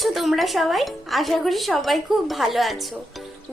আছো তোমরা সবাই? আশা করি সবাই খুব ভালো আছো।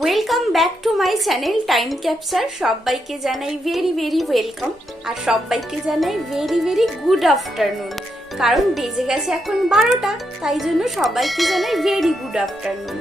Welcome back to my channel Time Capture সবাইকে জানাই ভেরি ভেরি ওয়েলকাম আর সবাইকে জানাই ভেরি ভেরি গুড আফটারনুন কারণ বেজে গেছে এখন বারোটা, তাই জন্য সবাইকে জানাই ভেরি গুড আফটারনুন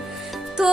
তো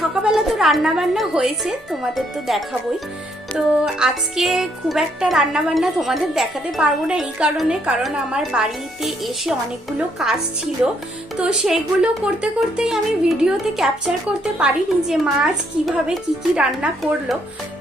সকালবেলা তো রান্না বান্না হয়েছে, তোমাদের তো দেখাবোই। তো আজকে খুব একটা রান্না বান্না তোমাদের দেখাতে পারব না এই কারণে, কারণ আমার বাড়িতে এসে অনেকগুলো কাজ ছিল। তো সেইগুলো করতে করতেই আমি ভিডিওতে ক্যাপচার করতে পারিনি যে মাছ কীভাবে কি কি রান্না করল।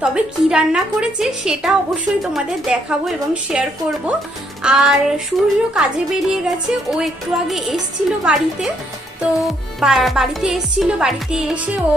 তবে কি রান্না করেছে সেটা অবশ্যই তোমাদের দেখাবো এবং শেয়ার করব। আর সূর্য কাজে বেরিয়ে গেছে, ও একটু আগে এসছিল বাড়িতে। তো বাড়িতে এসছিল, বাড়িতে এসে ও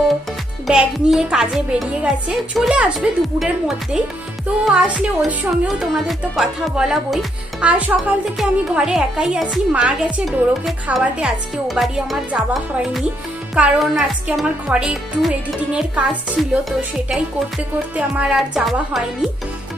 ব্যাগ নিয়ে কাজে বেরিয়ে গেছে। চলে আসবে দুপুরের মধ্যেই। তো আসলে ওর সঙ্গেও তোমাদের তো কথা বলাবই। আর সকাল থেকে আমি ঘরে একাই আছি। মা গেছে ডোরোকে খাওয়াতে। আজকে ও বাড়ি আমার যাওয়া হয়নি। কারণ আজকে আমার ঘরে একটু এডিটিংয়ের কাজ ছিল, তো সেটাই করতে করতে আমার আর যাওয়া হয়নি।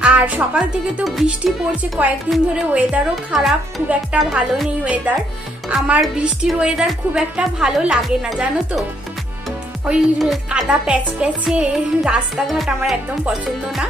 আর সকাল থেকে তো বৃষ্টি পড়ছে। কয়েকদিন ধরে ওয়েদারও খারাপ। খুব একটা ভালো নেই ওয়েদার আমার বৃষ্টির ওয়েদার খুব একটা ভালো লাগে না, জানো তো? ওই আদা প্যাচ প্যাচে রাস্তাঘাট আমার একদম পছন্দ না।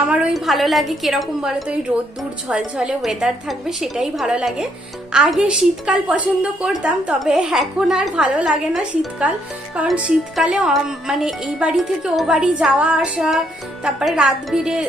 আমার ওই ভালো লাগে কীরকম বলো তো ওই রোদ্দুর, ঝলঝলে ওয়েদার থাকবে সেটাই ভালো লাগে। আগে শীতকাল পছন্দ করতাম, তবে এখন আর ভালো লাগে না শীতকাল। কারণ শীতকালে মানে এই বাড়ি থেকে ও বাড়ি যাওয়া আসা, তারপরে রাত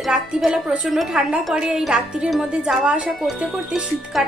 রাত্রিবেলা প্রচণ্ড ঠান্ডা পড়ে, এই রাত্রির মধ্যে যাওয়া আসা করতে করতে শীতকাল,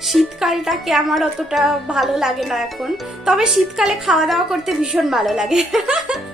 শীতকালটাকে আমার অতটা ভালো লাগে না এখন। তবে শীতকালে খাওয়া দাওয়া করতে ভীষণ ভালো লাগে।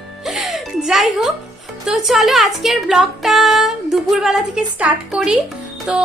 যাই হোক, তো চলো আজকের ব্লগটা। দুপুরবেলা থেকে স্টার্ট করি, তো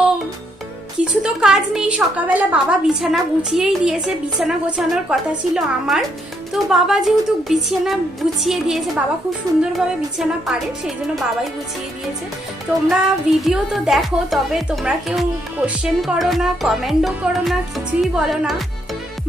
কিছু তো কাজ নেই। সকালবেলা বাবা বিছানা গুছিয়েই দিয়েছে, বিছানা গোছানোর কথা ছিল আমার। তো বাবা যেহেতু বিছানা গুছিয়ে দিয়েছে, বাবা খুব সুন্দরভাবে বিছানা পারে, সেই জন্য বাবাই গুছিয়ে দিয়েছে। তোমরা ভিডিও তো দেখো, তবে তোমরা কেউ কোশ্চেন করো না কমেন্টও করো না, কিছুই বলো না।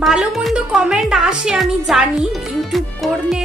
ভালো মন্দ কমেন্ট আসে, আমি জানি। ইউটিউব করলে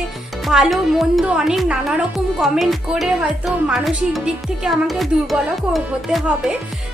ভালো, মন্দ, অনেক নানা রকম কমেন্ট করে হয়তো মানসিক দিক থেকে আমাকে দুর্বল হতে হবে।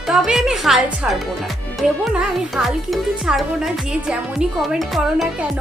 তবে আমি হাল ছাড়বো না। দেবো না, আমি হাল কিন্তু ছাড়বো না। যে যেমনই কমেন্ট করো না কেন,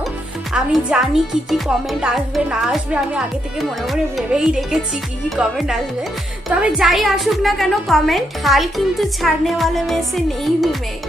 আমি জানি কি কি কমেন্ট আসবে, না আসবে, আমি আগে থেকে মনে মনে ভেবেই রেখেছি কি কি কমেন্ট আসবে। তবে যাই আসুক না কেন কমেন্ট হাল কিন্তু ছাড়নেওয়ালা বলে মেসে নেই মেয়ে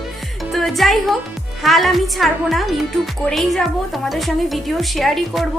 তো যাই হোক, হাল আমি ছাড়বো না ইউটিউব করেই যাব। তোমাদের সঙ্গে ভিডিও শেয়ারই করব।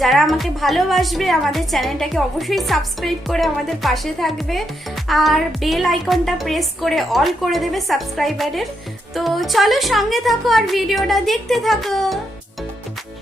যারা আমাকে ভালোবাসবে, আমাদের চ্যানেলটাকে অবশ্যই সাবস্ক্রাইব করে আমাদের পাশে থাকবে। আর বেল আইকনটা প্রেস করে অল করে দেবে সাবস্ক্রাইবারের। তো চলো সঙ্গে থাকো আর ভিডিওটা দেখতে থাকো।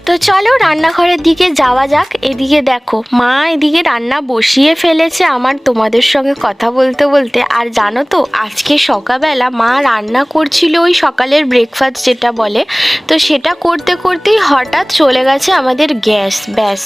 তো চলো রান্নাঘরের দিকে যাওয়া যাক। এদিকে দেখো, মা এদিকে রান্না বসিয়ে ফেলেছে আমার তোমাদের সঙ্গে কথা বলতে বলতে। আর জানো তো, আজকে সকালবেলা মা রান্না করছিল ওই সকালের ব্রেকফাস্ট যেটা বলে। তো সেটা করতে করতেই হঠাৎ চলে গেছে আমাদের গ্যাস, ব্যাস।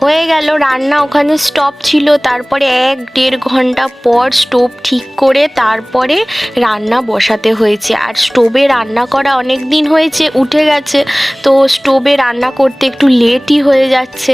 হয়ে গেল রান্না, ওখানে স্টপ ছিল। তারপরে এক দেড় ঘণ্টা পর স্টোভ ঠিক করে তারপরে রান্না বসাতে হয়েছে। আর স্টোভে রান্না করা অনেক দিন হয়েছে, উঠে গেছে। তো স্টোভে রান্না করতে একটু লেটই হয়ে যাচ্ছে।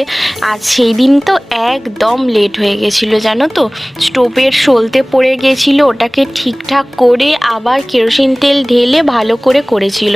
আর সেই দিন তো একদম লেট হয়ে গেছিল, জানো তো? স্টোভের সলতে পড়ে গেছিল, ওটাকে ঠিকঠাক করে আবার কেরোসিন তেল ঢেলে ভালো করে করেছিল।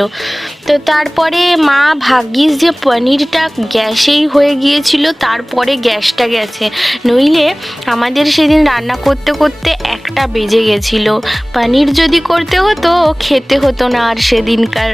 তো তারপরে মা ভাগ্যিস যে পনিরটা গ্যাসেই হয়ে গিয়েছিল, তারপরে গ্যাসটা গেছে। নইলে আমাদের সেদিন রান্না করতে করতে একটা বেজে গেছিল। পনির যদি করতে হতো, খেতে হতো না আর সেদিনকার।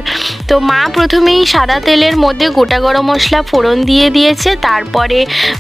তো মা প্রথমেই সাদা তেলের মধ্যে গোটা গরম মশলা ফোড়ন দিয়ে দিয়েছে, তারপরে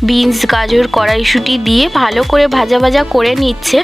বিনস, গাজর, কড়াইশুঁটি দিয়ে ভালো করে ভাজা ভাজা করে নিচ্ছে।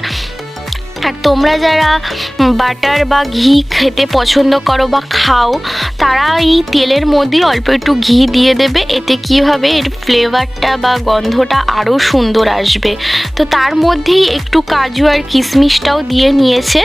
আর তোমরা যারা বাটার বা ঘি খেতে পছন্দ করো বা খাও, তারা এই তেলের মধ্যে অল্প একটু ঘি দিয়ে দেবে। এতে কী হবে? এর ফ্লেভারটা বা গন্ধটা আরও সুন্দর আসবে। তো তার মধ্যেই একটু কাজু আর কিশমিশটাও দিয়ে নিয়েছে।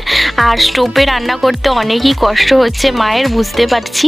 আর স্টোভে রান্না করতে অনেকই কষ্ট হচ্ছে, মায়ের বুঝতে পারছি।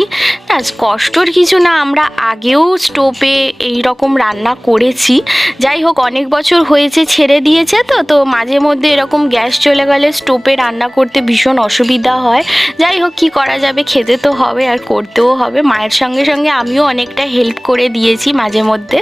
না, কষ্টর কিছু না, আমরা আগেও স্টোভে এই রকম রান্না করেছি। যাই হোক, অনেক বছর হয়েছে, ছেড়ে দিয়েছে তো তো মাঝে মধ্যে এরকম গ্যাস চলে গেলে। গরমকালে স্টোভে রান্না করতে ভীষণ অসুবিধা হয়। যাই হোক কী করা যাবে? খেতে তো হবে আর করতেও হবে। মায়ের সঙ্গে সঙ্গে আমিও অনেকটা হেল্প করে দিয়েছি মাঝে মধ্যে।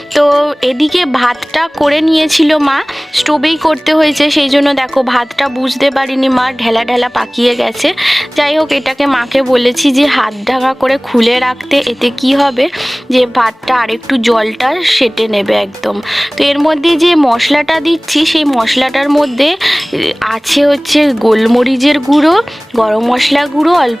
তো এদিকে ভাতটা করে নিয়েছিল মা। স্টোভেই করতে হয়েছে সেই জন্য দেখো ভাতটা বুঝতে পারিনি মা ঢেলা ঢেলা পাকিয়ে গেছে। যাই হোক এটাকে মাকে বলেছি যে হাত ঢাকা করে খুলে রাখতে এতে কি হবে? যে ভাতটা আরেকটু জলটা সেটে নেবে একদম। তো এর মধ্যে যে মশলাটা দিচ্ছি সেই মশলাটার মধ্যে এ, আছে হচ্ছে গোলমরিচের গুঁড়ো, গরম মশলা গুঁড়ো, অল্প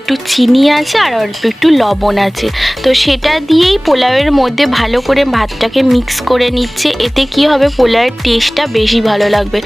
একটু চিনি আছে আর অল্প একটু লবণ আছে। তো সেটা দিয়েই পোলাওয়ের মধ্যে ভালো করে ভাতটাকে মিক্স করে নিচ্ছে, এতে কি হবে পোলাওয়ের টেস্টটা বেশি ভালো লাগবে।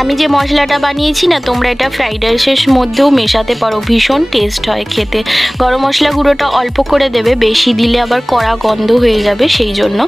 আমি যে মশলাটা বানিয়েছি না, তোমরা এটা ফ্রাইড রাইসের মধ্যেও মেশাতে পারো, ভীষণ টেস্ট হয় খেতে। গরম মশলা গুঁড়োটা অল্প করে দেবে, বেশি দিলে আবার কড়া গন্ধ হয়ে যাবে সেই জন্য।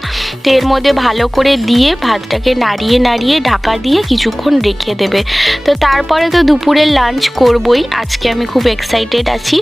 তো এর মধ্যে ভালো করে দিয়ে ভাতটাকে নাড়িয়ে নাড়িয়ে ঢাকা দিয়ে কিছুক্ষণ রেখে দেবে। তো তারপরে তো দুপুরের লাঞ্চ করবই। আজকে আমি খুব এক্সাইটেড আছি।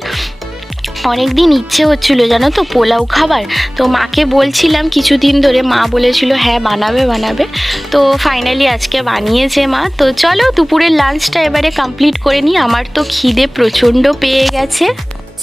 অনেক দিন ইচ্ছে হচ্ছিল, জানো তো, পোলাও খাবার। তো মাকে বলছিলাম কিছুদিন ধরে, মা বলেছিল হ্যাঁ বানাবে বানাবে। তো ফাইনালি আজকে বানিয়েছে মা। তো চলো, দুপুরের লাঞ্চটা এবারে কমপ্লিট করে নিই। আমার তো খিদে প্রচণ্ড পেয়ে গেছে।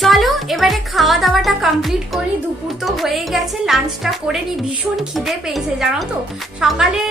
চলো, এবারে খাওয়া দাওয়াটা কমপ্লিট করি। দুপুর তো হয়ে গেছে লাঞ্চটা করে নি। ভীষণ খিদে পেয়েছে, জানো তো? সকালে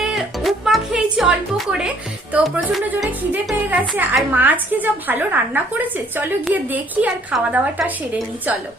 উপমা খেয়েছি অল্প করে, তো প্রচণ্ড জোরে খিদে পেয়ে গেছে। আর মা আজকে যা ভালো রান্না করেছে, চলো গিয়ে দেখি আর খাওয়া দাওয়াটা সেরে নি, চলো।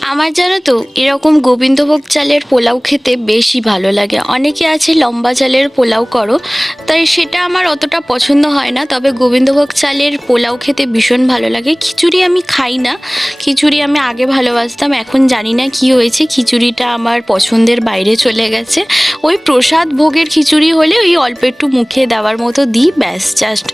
আমার জানো তো, এরকম গোবিন্দভোগ চালের পোলাও খেতে বেশি ভালো লাগে। অনেকে আছে লম্বা চালের পোলাও করো, তাই সেটা আমার অতটা পছন্দ হয় না, তবে গোবিন্দভোগ চালের পোলাও খেতে ভীষণ ভালো লাগে। খিচুড়ি আমি খাই না, খিচুড়ি আমি আগে ভালোবাসতাম, এখন জানি না কি হয়েছে, খিচুড়িটা আমার পছন্দের বাইরে চলে গেছে। ওই প্রসাদ ভোগের খিচুড়ি হলে ওই অল্প একটু মুখে দেওয়ার মতো দিই, ব্যাস জাস্ট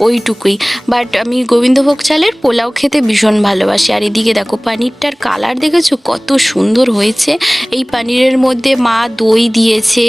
ওইটুকুই। বাট আমি গোবিন্দভোগ চালের পোলাও খেতে ভীষণ ভালোবাসি। আর এদিকে দেখো, পানিরটার কালার দেখেছ? কত সুন্দর হয়েছে। এই পানিরের মধ্যে মা দই দিয়েছে,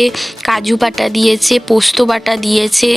কাজু বাটা দিয়েছে, পোস্ত বাটা দিয়েছে,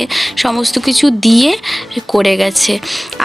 সমস্ত কিছু দিয়ে করে গেছে।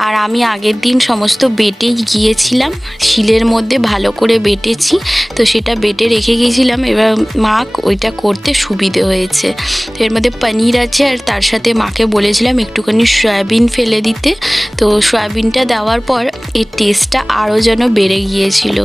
আর আমি আগের দিন সমস্ত বেটেই গিয়েছিলাম, শিলের মধ্যে ভালো করে বেটেছি, তো সেটা বেটে রেখে গিয়েছিলাম। এবার মা ওইটা করতে সুবিধে হয়েছে। তো এর মধ্যে পনির আছে আর তার সাথে মাকে বলেছিলাম একটুখানি সয়াবিন ফেলে দিতে। তো সয়াবিনটা দেওয়ার পর এর টেস্টটা আরও যেন বেড়ে গিয়েছিল।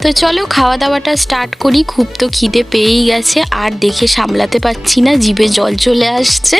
তো চলো খাওয়া দাওয়াটা স্টার্ট করি। খুব তো খিদে পেয়েই গেছে, আর দেখে সামলাতে পারছি না, জিভে জল চলে আসছে।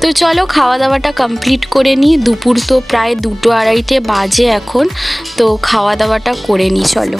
তো চলো খাওয়া দাওয়াটা কমপ্লিট করে নিই। দুপুর তো প্রায় দুটো আড়াইটে বাজে এখন, তো খাওয়া দাওয়াটা করে নিই, চলো।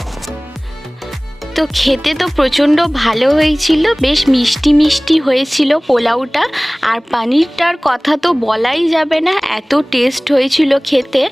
তো খেতে তো প্রচণ্ড ভালো হয়েছিল, বেশ মিষ্টি মিষ্টি হয়েছিল পোলাওটা। আর পানিরটার কথা তো বলাই যাবে না, এত টেস্ট হয়েছিল খেতে।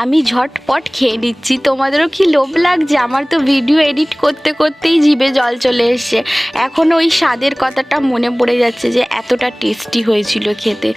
আমি ঝটপট খেয়ে নিচ্ছি। তোমাদেরও কি লোভ লাগছে? আমার তো ভিডিও এডিট করতে করতেই জিভে জল চলে এসছে। এখন ওই স্বাদের কথাটা মনে পড়ে যাচ্ছে যে, এতটা টেস্টি হয়েছিল খেতে।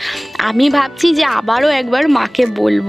আমি ভাবছি যে আবারও একবার মাকে বলব।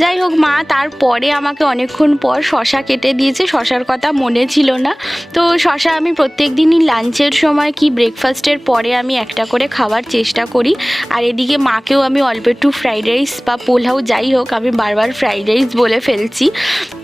যাই হোক মা, তারপরে আমাকে অনেকক্ষণ পর শশা কেটে দিয়েছে। শশার কথা মনে ছিল না। তো শশা, আমি প্রত্যেক দিনই লাঞ্চের সময় কি ব্রেকফাস্টের পরে আমি একটা করে খাওয়ার চেষ্টা করি। আর এদিকে মাকেও আমি অল্প একটু ফ্রাইড রাইস বা পোলাও যাই হোক, আমি বারবার ফ্রাইড রাইস বলে ফেলছি।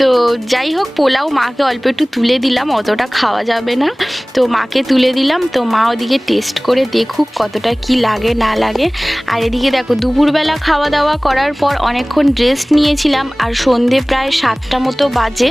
তো যাই হোক, পোলাও মাকে অল্প একটু তুলে দিলাম, অতটা খাওয়া যাবে না। তো মাকে তুলে দিলাম, তো মা ওদিকে টেস্ট করে দেখুক কতটা কি লাগে, না লাগে। আর এদিকে দেখো, দুপুরবেলা খাওয়া দাওয়া করার পর অনেকক্ষণ রেস্ট নিয়েছিলাম, আর সন্ধে প্রায় সাতটা মতো বাজে।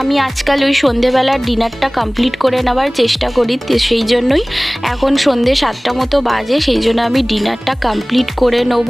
আমি আজকাল ওই সন্ধেবেলার ডিনারটা কমপ্লিট করে নেওয়ার চেষ্টা করি সেই জন্যই এখন সন্ধে সাতটা মতো বাজে, সেই জন্য আমি ডিনারটা কমপ্লিট করে নেব।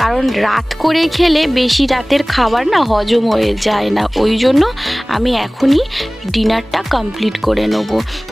কারণ রাত করে খেলে বেশি রাতের খাবার না হজম হয়ে যায় না, ওই জন্য আমি এখনই ডিনারটা কমপ্লিট করে নেব।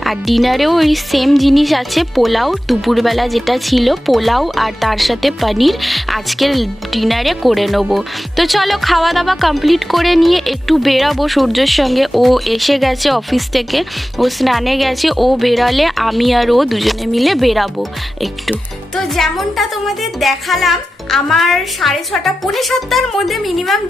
আর ডিনারেও ওই সেম জিনিস আছে, পোলাও, দুপুরবেলা যেটা ছিল পোলাও আর তার সাথে পনির, আজকের ডিনারে করে নেব। তো চলো খাওয়া দাওয়া কমপ্লিট করে নিয়ে একটু বেরাবো সূর্যের সঙ্গে, ও এসে গেছে অফিস থেকে, ও স্নানে গেছে, ও বেরালে আমি আর ও দুজনে মিলে বেরাবো একটু। তো যেমনটা তোমাদের দেখালাম, আমার সাড়ে ছটা, পৌনে সাতটার মধ্যে মিনিমাম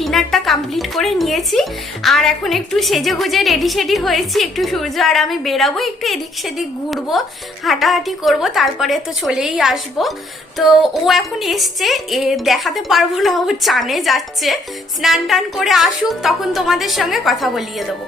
ডিনারটা কমপ্লিট করে নিয়েছি। আর এখন একটু সেজে গুজে রেডি সেডি হয়েছি, একটু সূর্য আর আমি বেরাবো, একটু এদিক সেদিক ঘুরবো, হাঁটাহাঁটি করব, তারপরে তো চলেই আসব। তো ও এখন এসছে, এ দেখাতে পারব না, ও চানে যাচ্ছে। স্নান টান করে আসুক, তখন তোমাদের সঙ্গে কথা বলিয়ে দেবো।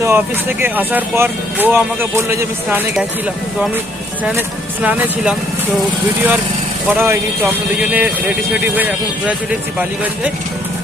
তো অফিস থেকে আসার পর ও আমাকে বলল যে আমি স্নানে গেছিলাম। তো আমি স্নানে স্নানে ছিলাম, তো ভিডিও আর করা হয়নি। তো আমরা দুজনে রেডি সেডি হয়ে এখন ঘোরা চলে এসেছি বালিগঞ্জে।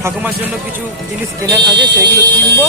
ঠাকুমার জন্য কিছু জিনিস কেনার আছে সেইগুলো কিনবো।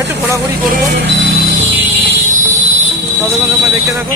একটু ঘোরাঘুরি করব। ততক্ষণ তোমরা দেখতে থাকো।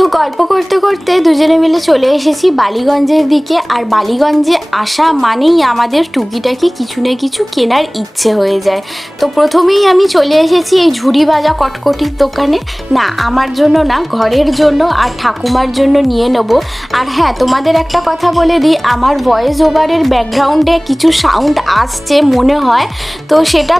তো গল্প করতে করতে দুজনে মিলে চলে এসেছি বালিগঞ্জের দিকে। আর বালিগঞ্জে আসা মানেই আমাদের টুকিটাকি কিছু না কিছু কেনার ইচ্ছে হয়ে যায়। তো প্রথমেই আমি চলে এসেছি এই ঝুড়ি ভাজা কটকটির দোকানে। না, আমার জন্য না, ঘরের জন্য আর ঠাকুমার জন্য নিয়ে নেব। আর হ্যাঁ তোমাদের একটা কথা বলে দিই, আমার ভয়েস ওভারের ব্যাকগ্রাউন্ডে কিছু সাউন্ড আসছে মনে হয়। তো সেটা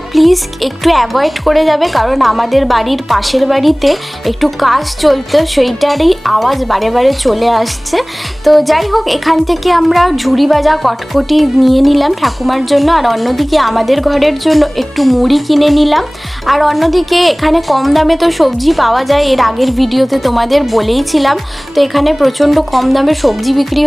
প্লিজ একটু অ্যাভয়েড করে যাবে, কারণ আমাদের বাড়ির পাশের বাড়িতে একটু কাজ চলতো, সেইটারই আওয়াজ বারে বারে চলে আসছে। তো যাই হোক, এখান থেকে আমরা ঝুড়ি বাজা, কটকটি নিয়ে নিলাম ঠাকুমার জন্য। আর অন্যদিকে আমাদের ঘরের জন্য একটু মুড়ি কিনে নিলাম। আর অন্যদিকে এখানে কম দামে তো সবজি পাওয়া যায়, এর আগের ভিডিওতে তোমাদের বলেইছিলাম। তো এখানে প্রচণ্ড কম দামে সবজি বিক্রি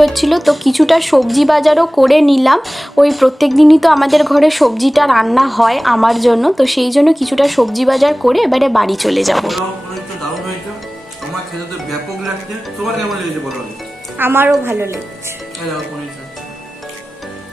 হচ্ছিল। তো কিছুটা সবজি বাজারও করে নিলাম। ওই প্রত্যেক দিনই তো আমাদের ঘরে সবজিটা রান্না হয় আমার জন্য। তো সেই জন্য কিছুটা সবজি বাজার করে এবারে বাড়ি চলে যাব। আমার খেতে তো ব্যাপক লাগছে তোমার কেমন লেগেছে বলো আমারও ভালো লেগেছে।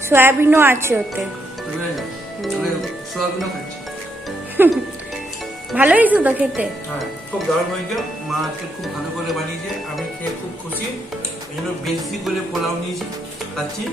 সয়াবিনও আছে ওতে। সোয়াবিনও খাচ্ছি? তো খেতে। হ্যাঁ খুব দারুণ হয়েছে। মা আজকে খুব ভালো করে বানিয়েছে আমি খেয়ে খুব খুশি। এই জন্য বেশি করে পোলাও নিয়েছি খাচ্ছি।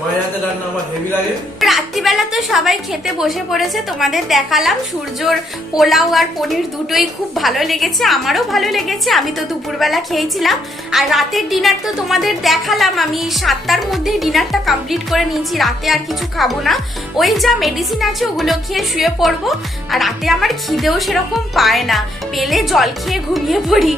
মায়ের হাতে রান্না আমার হেভি লাগে। রাত্রিবেলা সবাই খেতে বসে পড়েছে, তোমাদের দেখালাম। সূর্যর পোলাও আর পনির দুটোই খুব ভালো লেগেছে, আমারও ভালো লেগেছে, আমি তো দুপুরবেলা খেয়েছিলাম। আর রাতের ডিনার তো তোমাদের দেখালাম, আমি সাতটার মধ্যে ডিনারটা কমপ্লিট করে নিয়েছি, রাতে আর কিছু খাব না। ওই যা মেডিসিন আছে, ওগুলো খেয়ে শুয়ে পড়ব। আর রাতে আমার খিদেও সেরকম পায় না, পেলে জল খেয়ে ঘুমিয়ে পড়ি।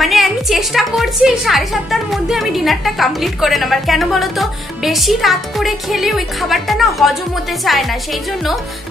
মানে আমি চেষ্টা করছি, সাড়ে সাতটার মধ্যে আমি ডিনারটা কমপ্লিট করে নেবার। কেন বলো তো, বেশি রাত করে খেলে ওই খাবারটা না হজম হতে চায় না। সেই জন্য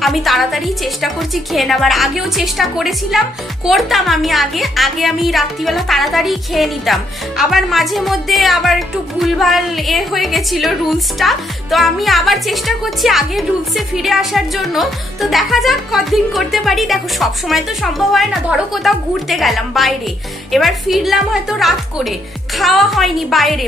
আমি তাড়াতাড়ি চেষ্টা করছি খেয়ে নেবার আগেও চেষ্টা করেছিলাম, করতাম আমি আগে আগে আমি রাত্রিবেলা তাড়াতাড়ি খেয়ে নিতাম। আবার মাঝে মধ্যে আবার একটু ভুলভাল এ হয়ে গেছিল রুলসটা, তো আমি আবার চেষ্টা করছি আগে রুলসে ফিরে আসার জন্য। তো দেখা যাক কতদিন করতে পারি দেখো সব সময় তো সম্ভব হয় না। ধরো কোথাও ঘুরতে গেলাম বাইরে। এবার ফিরলাম হয়তো রাত করে। খাওয়া হয়নি বাইরে।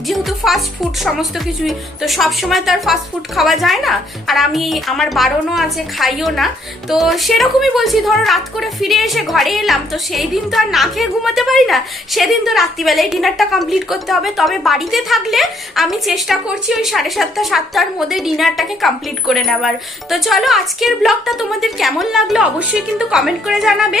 যেহেতু ফাস্ট ফুড সমস্ত কিছুই, তো সব সময় তো আর ফাস্ট ফুড খাওয়া যায় না। আর আমি, আমার বারণও আছে, খাইও না। তো সেরকমই বলছি, ধরো রাত করে ফিরে এসে ঘরে এলাম। তো সেই দিন তো আর না খেয়ে ঘুমাতে পারি না। সেদিন তো রাত্রিবেলায় ডিনারটা কমপ্লিট করতে হবে। তবে বাড়িতে থাকলে আমি চেষ্টা করছি ওই সাড়ে সাতটা, সাতটার মধ্যে ডিনারটাকে কমপ্লিট করে নেবার। তো চলো, আজকের ব্লগটা তোমাদের কেমন লাগল অবশ্যই কিন্তু কমেন্ট করে জানাবে।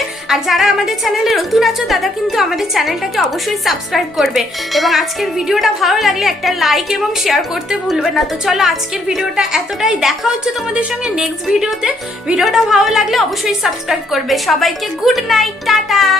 আর যারা আমাদের চ্যানেলে নতুন আছো, তারা কিন্তু আমাদের চ্যানেলটাকে অবশ্যই সাবস্ক্রাইব করবে। এবং আজকের ভিডিওটা ভালো লাগলে একটা লাইক এবং শেয়ার করতে ভুলবে না। তো চলো আজকের ভিডিওটা এতটাই। দেখা হচ্ছে তোমাদের সঙ্গে নেক্সট ভিডিওতে ভিডিওটা ভালো লাগলে অবশ্যই সাবস্ক্রাইব করবে। সবাইকে গুড নাইট টাটা!